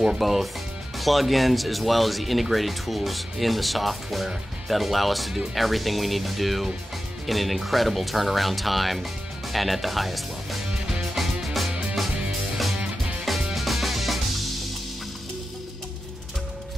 for both plugins as well as the integrated tools in the software that allow us to do everything we need to do in an incredible turnaround time and at the highest level.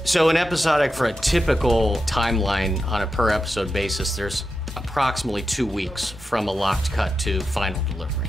So in episodic, for a typical timeline on a per episode basis, there's approximately two weeks from a locked cut to final delivery.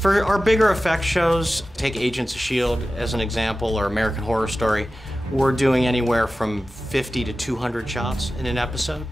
For our bigger effect shows, take Agents of S.H.I.E.L.D. as an example, or American Horror Story, we're doing anywhere from 50 to 200 shots in an episode.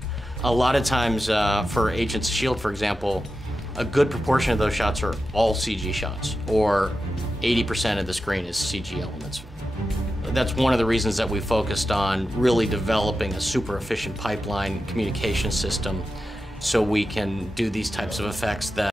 A lot of times uh, for Agents of S.H.I.E.L.D., for example, a good proportion of those shots are all CG shots, or 80% of the screen is CG elements. That's one of the reasons that we focused on really developing a super efficient pipeline communication system so we can do these types of effects that